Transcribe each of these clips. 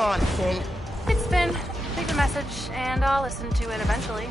on, Phin. It's Phin. Leave a message, and I'll listen to it eventually.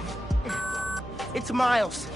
It's Miles.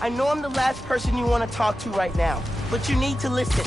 I know I'm the last person you want to talk to right now, but you need to listen.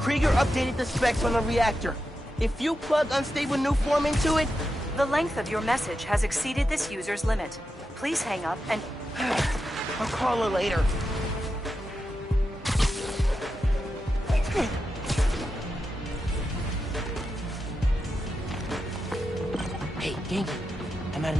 Krieger updated the specs on the reactor. If you plug unstable Nuform into it... The length of your message has exceeded this user's limit. Please hang up and... I'll call her later.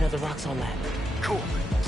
I'm on that. Cool.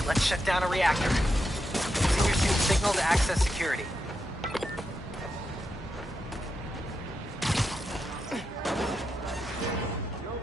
Let's shut down a reactor. Your suit signal to access security.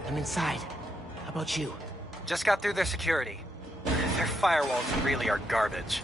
I'm inside. How about you? Just got through their security. Their firewalls really are garbage.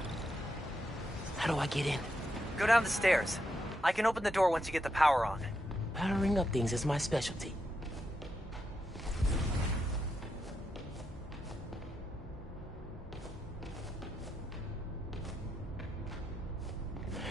How do I get in? Go down the stairs. I can open the door once you get the power on. Powering up things is my specialty.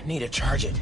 Need to charge it.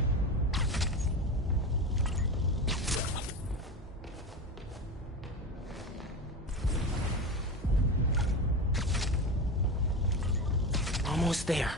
Almost there.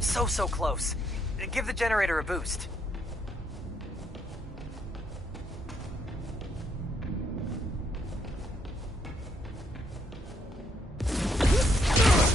So, so close. Give the generator a boost.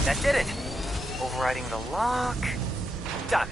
That did it. Overriding the lock. Done.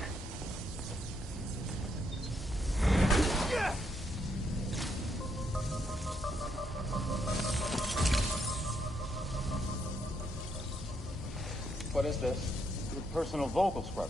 What is this? Your personal vocal scrubber.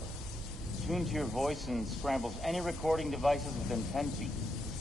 Tuned to your voice and scrambles any recording devices within 10 feet.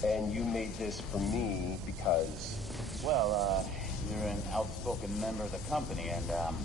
And you made this for me because... Well, uh, you're an outspoken member of the company, and, um...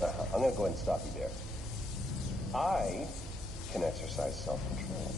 Uh, I'm gonna go ahead and stop you there. I can exercise self-control.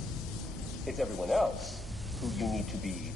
It's everyone else who you need to be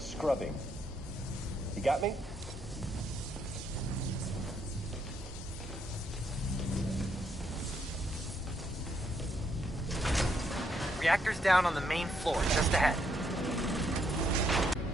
scrubbing. You got me? Reactor's down on the main floor, just ahead.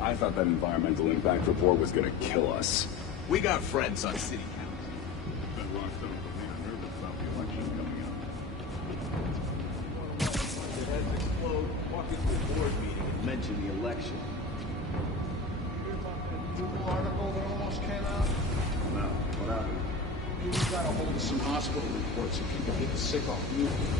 I thought that environmental impact report was gonna kill us. We got friends on City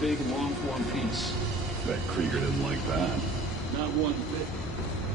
big, long-form piece. Bet Krieger didn't like that. Not one bit.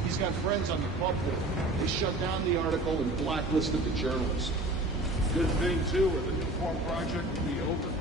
He's got friends on the club board. They shut down the article and blacklisted the journalist. Good thing, too, or the Nuform project would be over.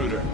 Intruder.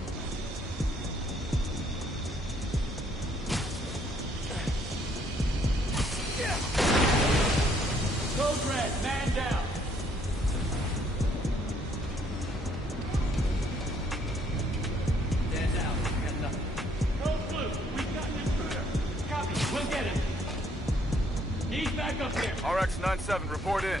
RX-97, report in.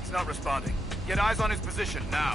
He's not responding. Get eyes on his position, now.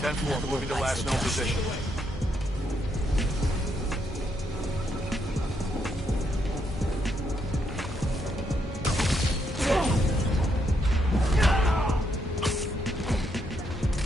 10-4, moving to last known position.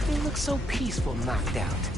They look so peaceful knocked out.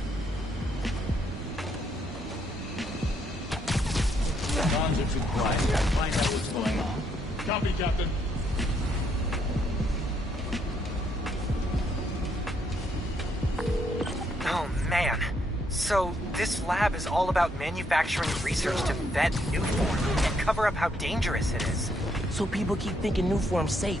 Manufacturing research to vet Nuform and cover up how dangerous it is. So people keep thinking Nuform's safe.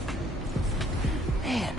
Man,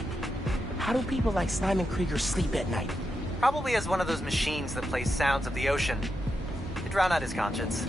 how do people like Simon Krieger sleep at night? Probably as one of those machines that plays sounds of the ocean. To drown out his conscience.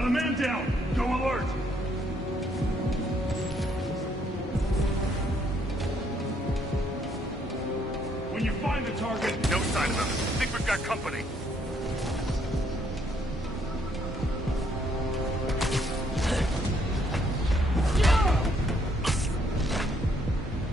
Got a man down. Go alert. When you find the target, No sign of him. Think we've got company.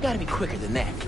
Gotta be quicker than that.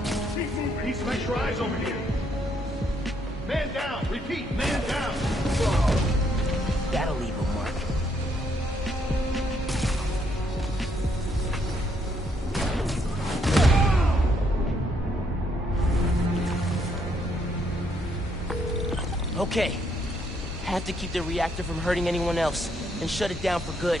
Keep the reactor from hurting anyone else, and shut it down for good.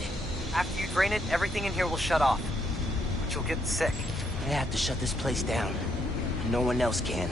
After you drain it, everything in here will shut off. But you'll get sick. I have to shut this place down. No one else can.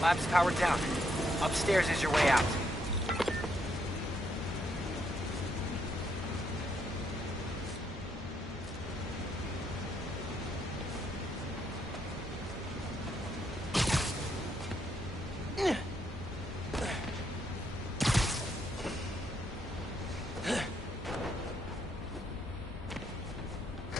Lab's powered down. Upstairs is your way out.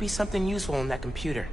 Be something useful in that computer.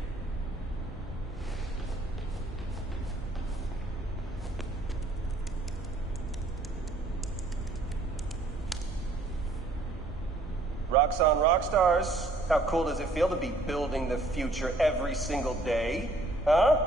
Roxxon Rockstars, how cool does it feel to be building the future every single day? Huh?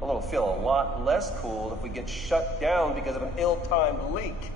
Well, it'll feel a lot less cool if we get shut down because of an ill-timed leak.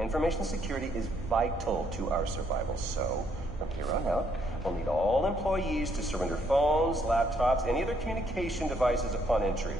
Information security is vital to our survival, so from here on out, we'll need all employees to surrender phones, laptops, any other communication devices upon entry.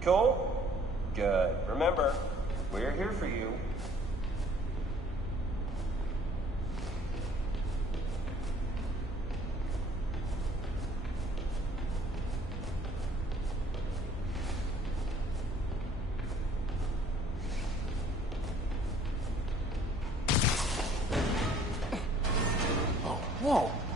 Cool? Good. Remember, we're here for you.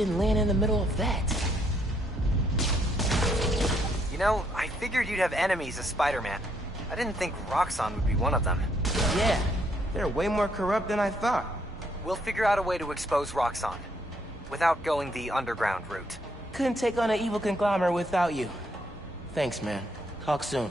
Didn't land in the middle of that. You know, I figured you'd have enemies as Spider-Man. I didn't think Roxxon would be one of them. Yeah, they're way more corrupt than I thought. We'll figure out a way to expose Roxxon. Without going the underground route. Couldn't take on an evil conglomerate without you. Thanks, man. Talk soon.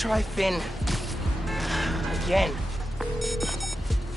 Try Phin. Again.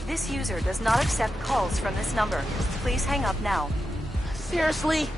This user does not accept calls from this number. Please hang up now. Seriously?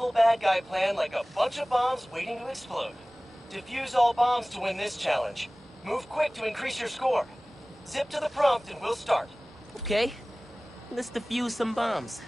Evil bad guy plan like a bunch of bombs waiting to explode. Defuse all bombs to win this challenge. Move quick to increase your score. Zip to the prompt and we'll start. Okay. Let's defuse some bombs.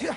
Yeah.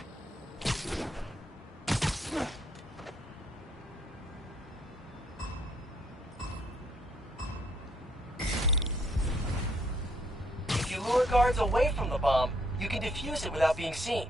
If you lure guards away from the bomb, you can defuse it without being seen.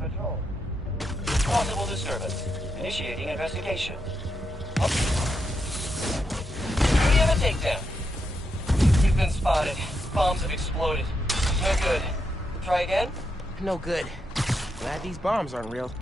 Patrol. Possible disturbance. Initiating investigation. Up. We have a takedown. You've been spotted. Bombs have exploded. No good. Try again? No good. Glad these bombs aren't real.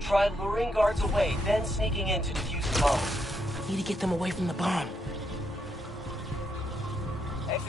Try luring guards away, then sneaking in to defuse the bomb. Need to get them away from the bomb.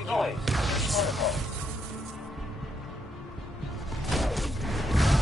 Noise.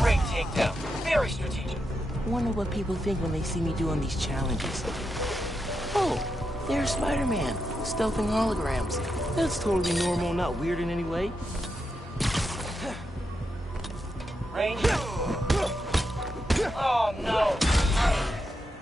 Great takedown. Very strategic. Wonder what people think when they see me doing these challenges. Oh, there's Spider-Man, stealthing holograms. That's totally normal, not weird in any way. Range. Oh no.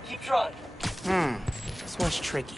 Keep trying. Hmm, this one's tricky.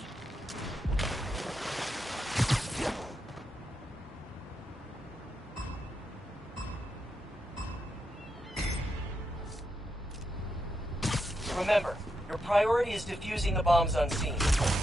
priority is defusing the bombs unseen.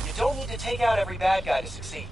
You don't need to take out every bad guy to succeed.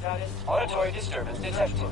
Status. Auditory disturbance detected.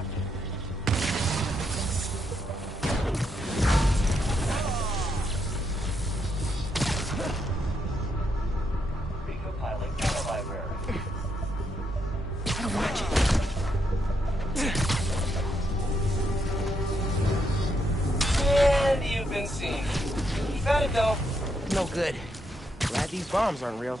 bombs aren't real.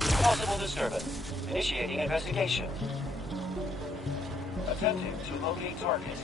Possible disturbance. Initiating investigation. Attempting to locate target.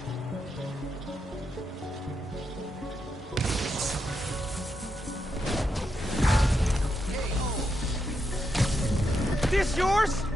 This yours?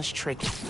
is tricky.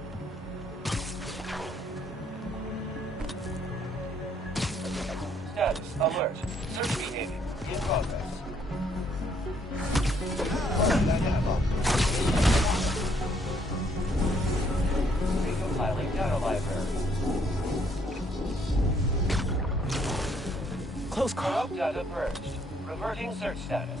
Close call. Rogue data purged. Reverting search status.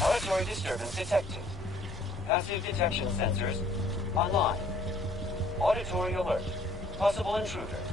Auditory disturbance detected. Passive detection sensors online. Mandatory alert. Possible intruder.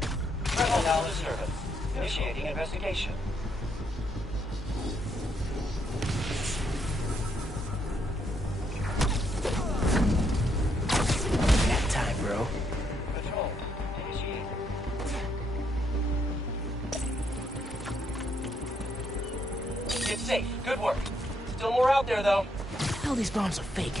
here, though. I know these bombs are fake,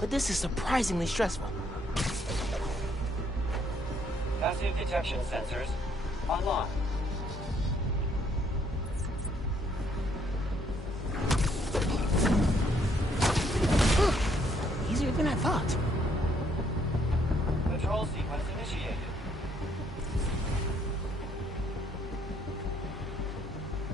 but this is surprisingly stressful. Passive detection sensors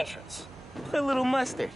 entrance. Put a little mustard.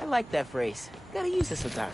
I like that phrase. Gotta use it sometime.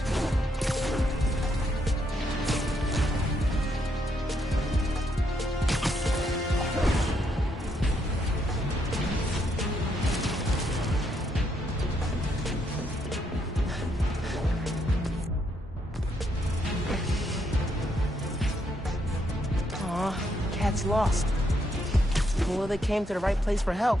Came to the right place for help.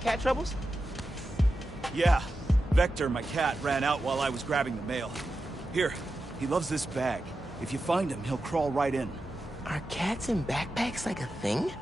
Cat troubles? Yeah. Vector, my cat, ran out while I was grabbing the mail. Here, he loves this bag. If you find him, he'll crawl right in. Are cats in backpacks like a thing?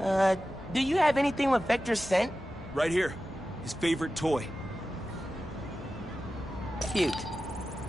Uh, do you have anything with Vector scent? Right here. His favorite toy. Cute.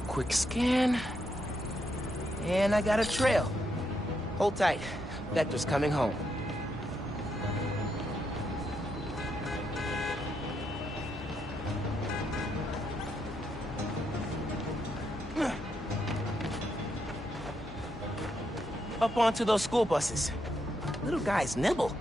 Quick scan. And I got a trail. Hold tight. Vector's coming home. Up onto those school buses. Little guys nibble.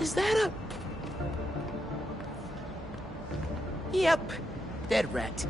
Is that a... Yep. Dead rat.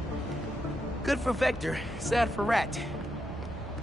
Good for Vector, sad for Rat.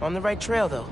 On the right trail, though.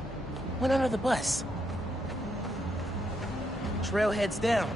Went under the bus. Trail heads down.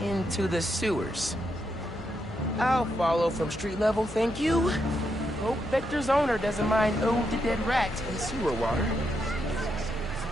Into the sewers. I'll follow from street level, thank you. Hope Vector's owner doesn't mind ode to dead rat and sewer water.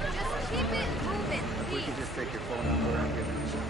Just keep it moving, please. We can just take your phone number and give it to you.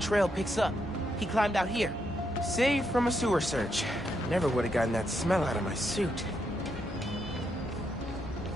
Trail picks up. He climbed out here. Saved from a sewer search. Never would have gotten that smell out of my suit.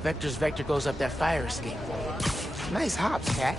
Vector's vector goes up that fire escape. Nice hops, cat.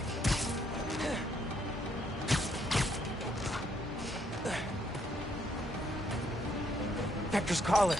Vector's calling.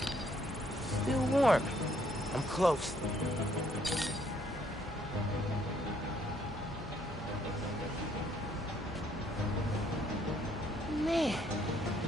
Still warm. I'm close. Man,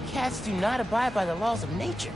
cats do not abide by the laws of nature.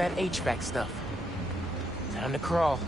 That HVAC stuff. Time to crawl.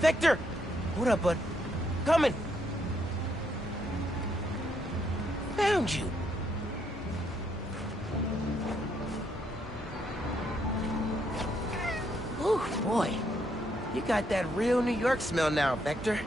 Victor! What up, bud? Coming! Found you! Ooh, boy. You got that real New York smell now, Vector.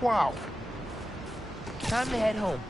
Wow. Time to head home.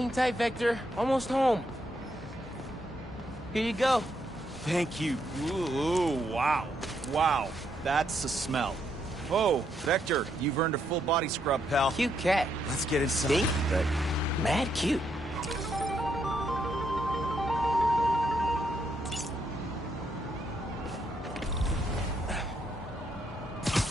Hang tight, Vector. Almost home. Here you go. Thank you. Ooh, wow. Wow. That's a smell. Oh, Vector, you've earned a full body scrub, pal. Cute cat. Let's get inside. Stink, but mad cute.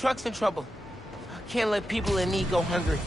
Truck's in trouble. Can't let people in need go hungry.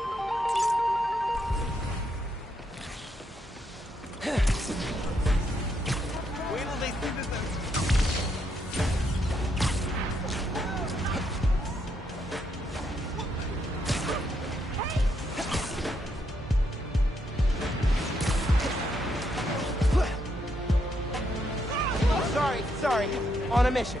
Mission.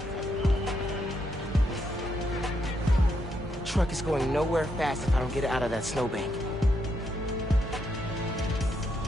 Truck is going nowhere fast if I don't get it out of that snowbank.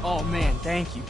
Oh man, thank you.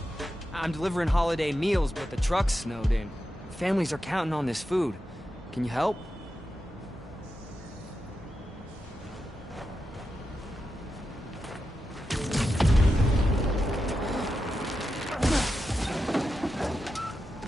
I'm delivering holiday meals, but the truck's snowed in. Families are counting on this food. Can you help?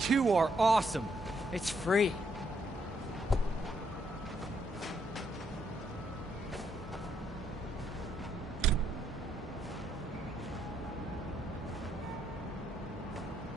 You are awesome. It's free.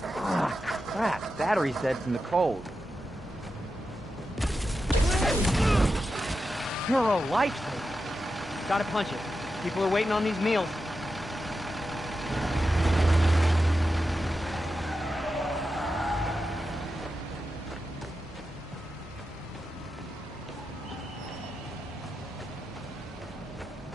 Crap, battery's dead from the cold. You're a lifesaver. Gotta punch it. People are waiting on these meals.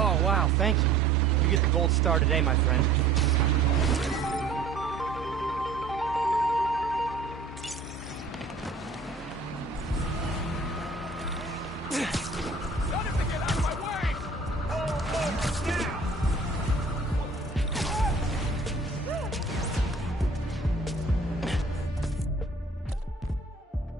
Oh, wow, thank you. You get the gold star today, my friend.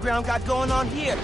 underground got going on here?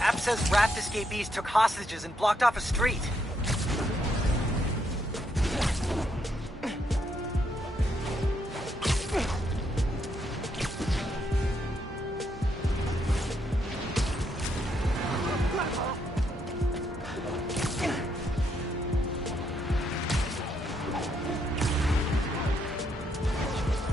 App says raft escapees took hostages and blocked off a street.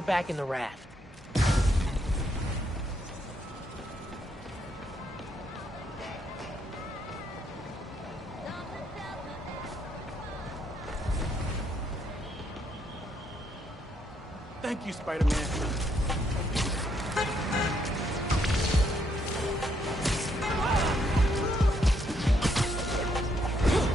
you're back in the rack.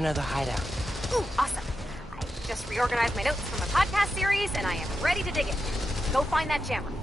another hideout. Ooh, awesome. I just reorganized my notes from a podcast series, and I am ready to dig in. Go find that jammer.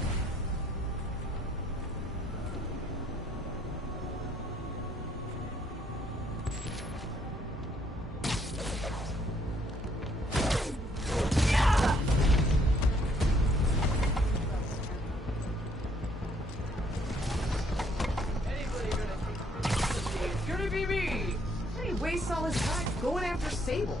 Going Sable.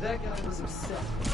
That guy was upset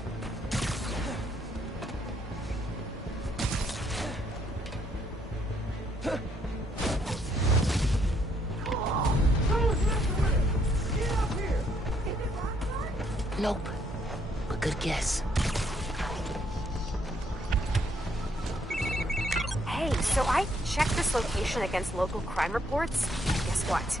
location against local crime reports. Guess what?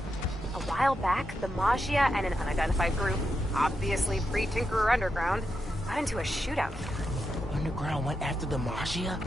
A while back, the Maggia and an unidentified group, obviously pre-Tinkerer Underground, got into a shootout here. Underground went after the Maggia?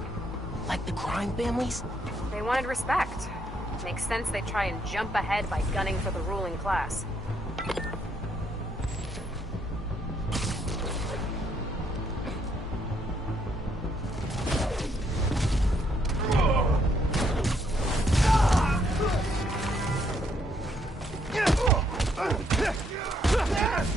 Like the crime families? They wanted respect. Makes sense they try and jump ahead by gunning for the ruling class.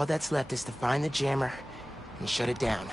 All that's left is to find the jammer and shut it down.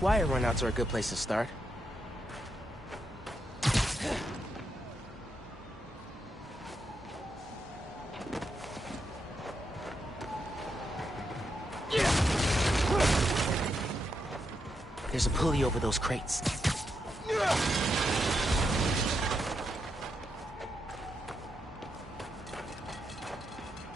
Wire runouts are a good place to start. There's a pulley over those crates.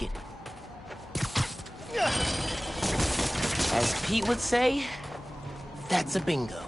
It. As Pete would say, that's a bingo.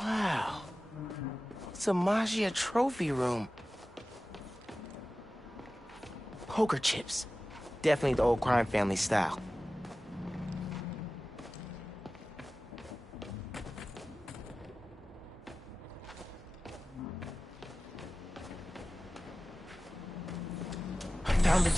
Wow. It's a Maggia trophy room. Poker chips. Definitely the old crime family style.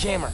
Jammer.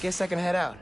Guess I can head out.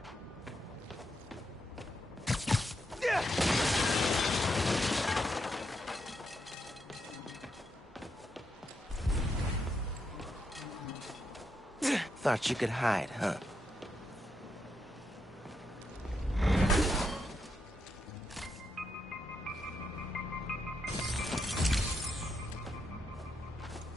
Thought you could hide, huh?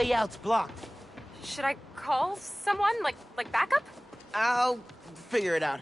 Way out's blocked. Should I call someone? Like, like backup? I'll figure it out.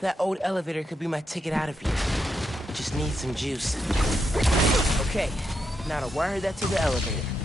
That old elevator could be my ticket out of here. Just need some juice. Okay, now to wire that to the elevator.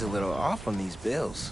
A little off on these bills.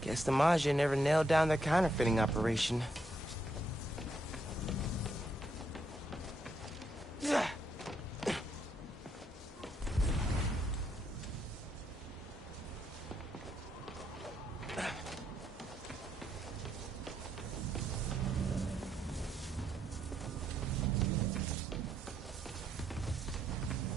Guess the Maggia never nailed down their counterfeiting operation.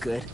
Good.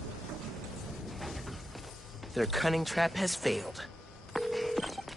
Their cunning trap has failed.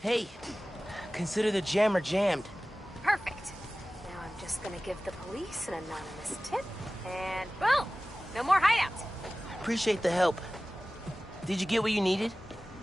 Hey, consider the jammer jammed. Perfect. Now I'm just gonna give the police an anonymous tip, and boom! No more hideouts. Appreciate the help. Did you get what you needed?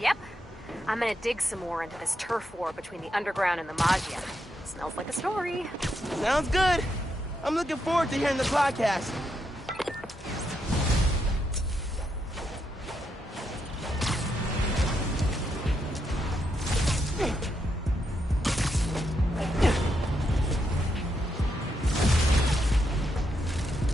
Yep. I'm gonna dig some more into this turf war between the underground and the Maggia. Smells like a story. Sounds good. I'm looking forward to hearing the podcast.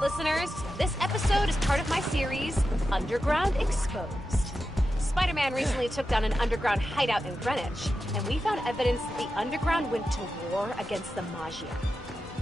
Listeners. This episode is part of my series, Underground Exposed. Spider Man recently took down an underground hideout in Greenwich, and we found evidence that the underground went to war against the Maggia.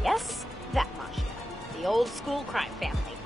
Yes, that Maggia. The old school crime family.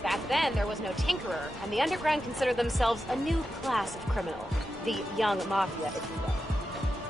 Back then, there was no tinkerer, and the underground considered themselves a new class of criminal. The young mafia, if you will.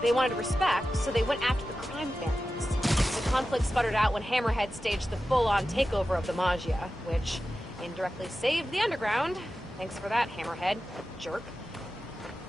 They wanted respect, so they went after the crime families. Conflict sputtered out when Hammerhead staged the full-on takeover of the Maggia, which indirectly saved the underground. Thanks for that, Hammerhead. Jerk.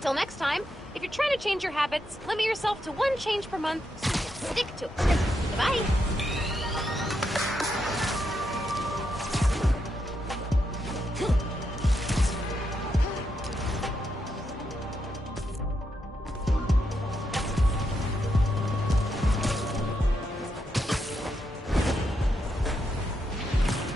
Till next time, if you're trying to change your habits, limit yourself to one change per month so you can stick to it. Goodbye.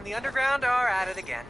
And the Underground are at it again.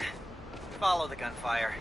Follow the gunfire.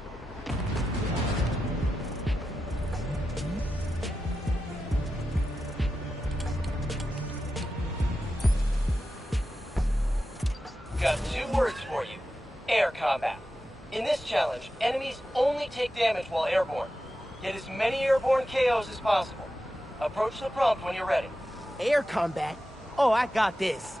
I got this.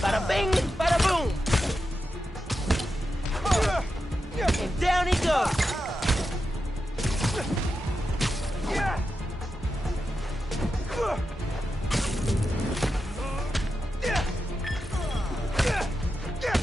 Bada bing, bada boom. And down he goes.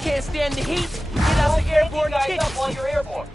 Can't stand the heat? Get out the airborne kicks. up while you're airborne.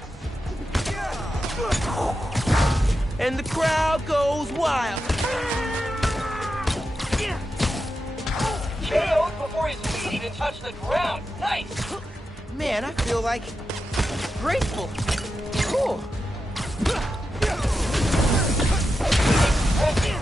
And the crowd goes wild. KO'd before his feet even touch the ground. Nice. Man, I feel like grateful. Cool.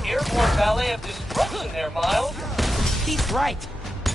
Airborne ballet of destruction there, Miles. He's right.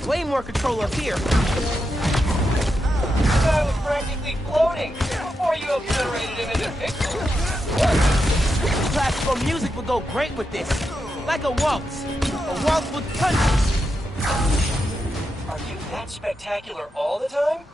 Way more control up here. Guy was practically floating before you obliterated him into pixels. Classical music would go great with this. Like a waltz. A waltz with punches. Are you that spectacular all the time?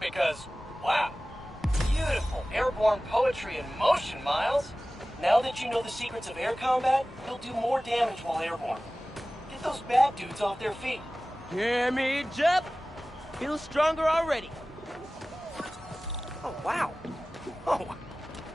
Because, wow, beautiful airborne poetry in motion, Miles. Now that you know the secrets of air combat, you'll do more damage while airborne. Get those bad dudes off their feet. Damage up. Feel stronger already. Oh, wow. Oh,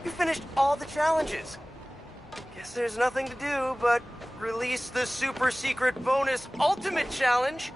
you finished all the challenges. Guess there's nothing to do but release the super secret bonus ultimate challenge.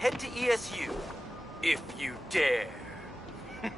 Head to ESU. If you dare.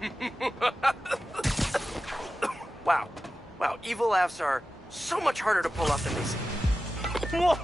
wow. Wow, evil laughs are so much harder to pull off than they seem.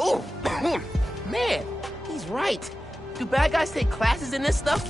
oh, man, he's right. Do bad guys take classes in this stuff?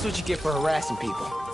That's what you get for harassing people.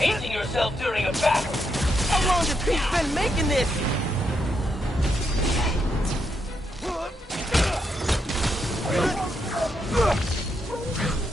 Pacing yourself during a battle. How long has Pete been making this?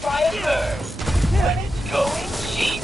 Fire first. When it's going cheap.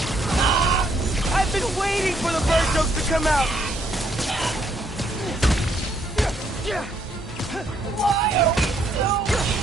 I've been waiting for the bird jokes to come out. Why are we so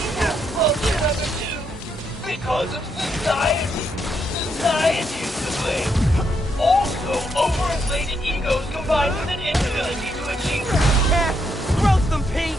evil? Number two. Because of society. Society is to blame. Overinflated egos combined with an inability to achieve. Yeah, roast them, Pete.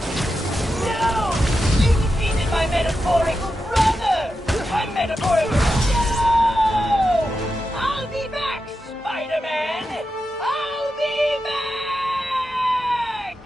No! You defeated my metaphorical brother! My metaphorical. No! I'll be back, Spider-Man! I'll be back!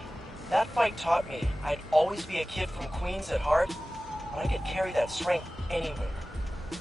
That fight taught me I'd always be a kid from Queens at heart, but I could carry that strength anywhere.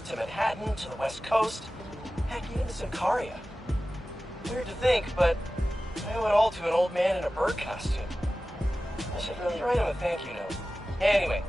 To Manhattan, to the West Coast, heck, even to Symkaria. Weird to think, but I owe it all to an old man in a bird costume. I should really write him a thank you note. Anyway,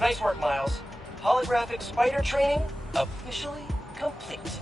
nice work, Miles. Holographic spider training officially complete.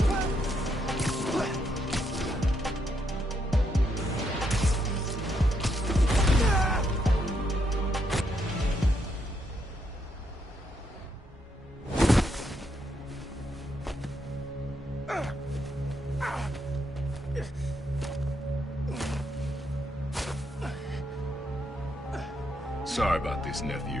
Sorry about this, nephew.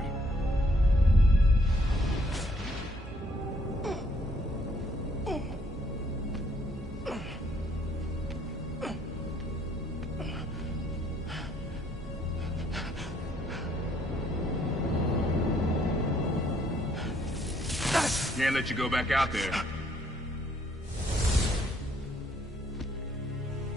Can't let you go back out there.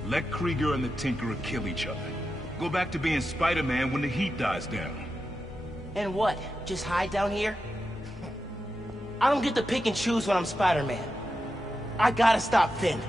Let Krieger and the Tinkerer kill each other. Go back to being Spider-Man when the heat dies down. And what? Just hide down here? I don't get to pick and choose when I'm Spider-Man. I gotta stop Phin.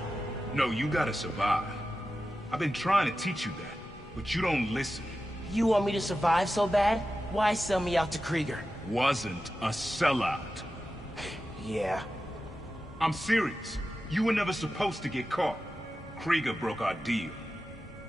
No, you gotta survive. I've been trying to teach you that, but you don't listen. You want me to survive so bad? Why sell me out to Krieger? Wasn't a sellout. Yeah. I'm serious. You were never supposed to get caught. Krieger broke our deal.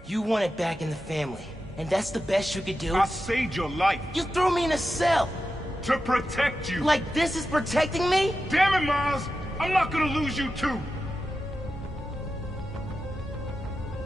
You want it back in the family, and that's the best you could do? I saved your life. You threw me in a cell! To protect you! Like this is protecting me? Damn it, Miles! I'm not gonna lose you too!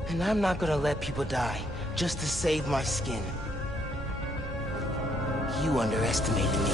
And I'm not gonna let people die just to save my skin. You underestimated me.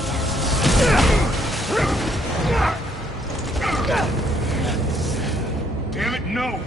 Damn it, no!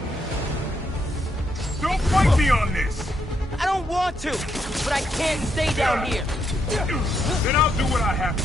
Don't fight me on this! I don't want to, but I can't stay down here. Then I'll do what I have to.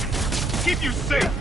Keep you safe.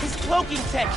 His cloaking tech.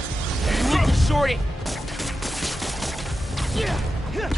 You need to short it.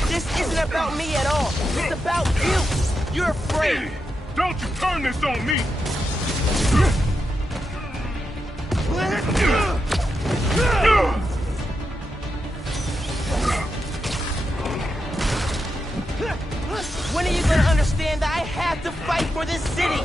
This isn't about me at all. It's about you. You're afraid. Don't you turn this on me! When are you gonna understand that I have to fight for this city?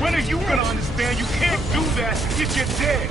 When are you gonna understand you can't do that if you're dead?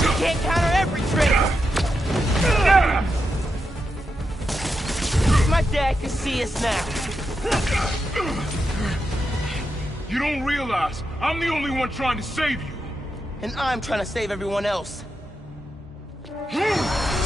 You can't counter every trick. My dad can see us now. You don't realize I'm the only one trying to save you. And I'm trying to save everyone else. You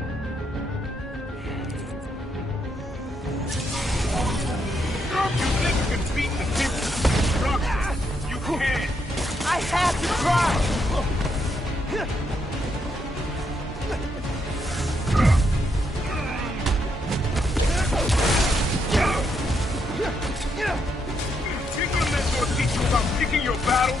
Think your mentor teach you about picking your battles?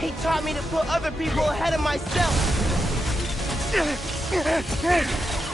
He taught me to put other people ahead of myself.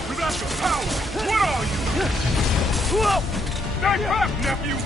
Without your power, what are you? Whoa! Back, nephew!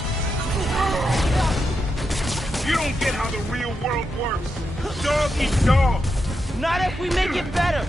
You don't get how the real world works. Dog eat dog. Not if we make it better.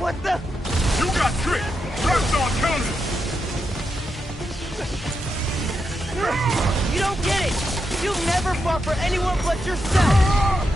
What the? You got tricked. Rest on counters. You don't get it. You've never fought for anyone but yourself.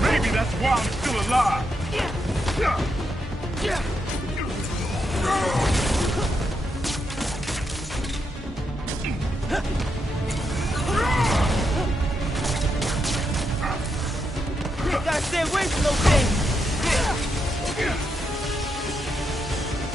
Maybe that's why I'm still alive. You gotta stay away from those things.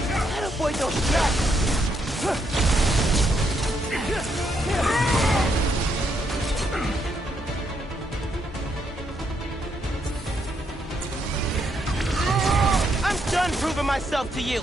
Gotta avoid those traps. I'm done proving myself to you.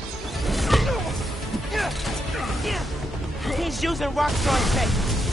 He's using Roxxon tech,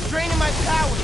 draining my power.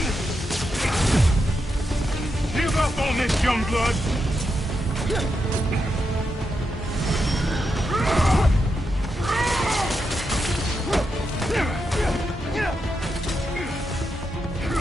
Give up on this, young blood.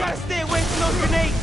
Gotta stay away from those grenades.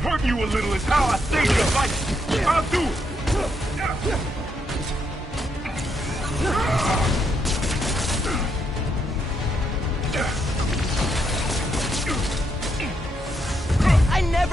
Hurting you a little is how I save your life, I'll do it.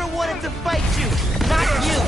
Never wanted to fight you, not you.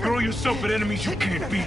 Throw yourself at enemies you can't beat.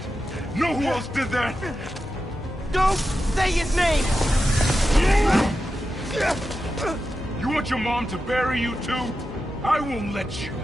Know who else did that? Don't say his name. You want your mom to bury you too? I won't let you.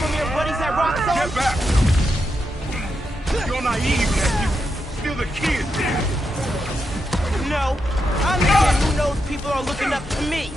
From your buddies at Roxxon? Get back! You're naive, nephew. Still the kid. No, I'm the kid who knows people are looking up to me.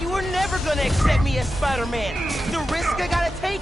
You were never gonna accept me as Spider-Man. The risk I gotta take?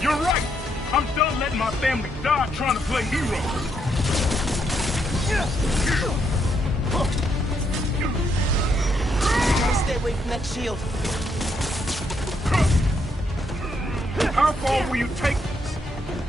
You're right. I'm done letting my family die trying to play hero. Stay away from that shield. How far will you take this?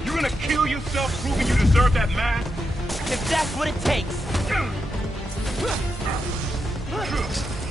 You gonna kill yourself proving you deserve that mask? If that's what it takes.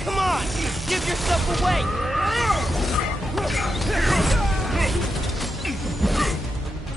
Come on, give yourself away.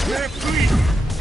Man, please,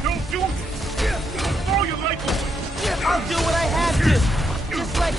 don't do this. Throw your life away. I'll do what I have to, just like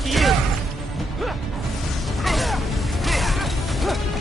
you.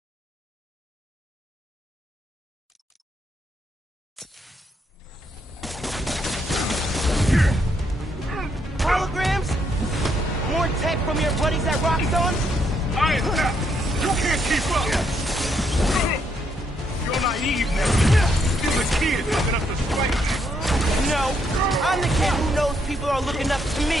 People are looking up to me.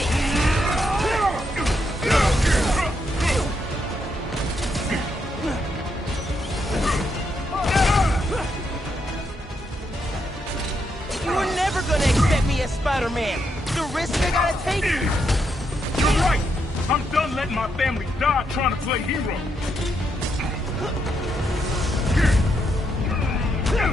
You were never gonna accept me as Spider-Man. The risk I gotta take? You're right. I'm done letting my family die trying to play hero.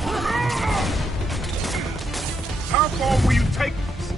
How far will you take this?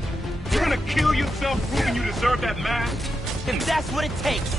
You're gonna kill yourself proving you deserve that mask? And that's what it takes.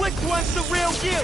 Which one's the real you?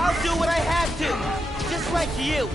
I'll do what I have to, just like you.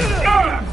Ah!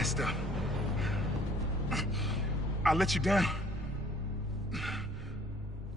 Messed up. I let you down.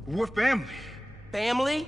We're family. Family?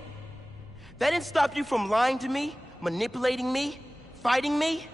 That didn't stop you from lying to me, manipulating me, fighting me?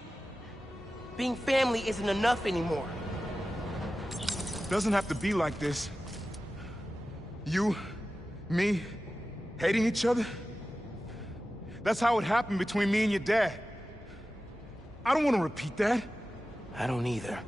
Being family isn't enough anymore. Doesn't have to be like this. You, me, hating each other? That's how it happened between me and your dad. I don't want to repeat that. I don't either.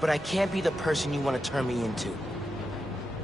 But I can't be the person you want to turn me into.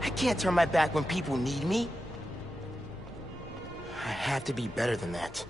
I can't turn my back when people need me. I have to be better than that.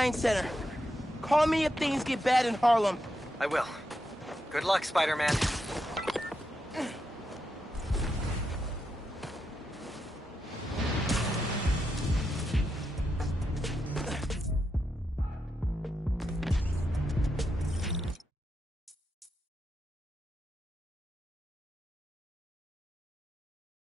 Center. Call me if things get bad in Harlem. I will. Good luck, Spider-Man.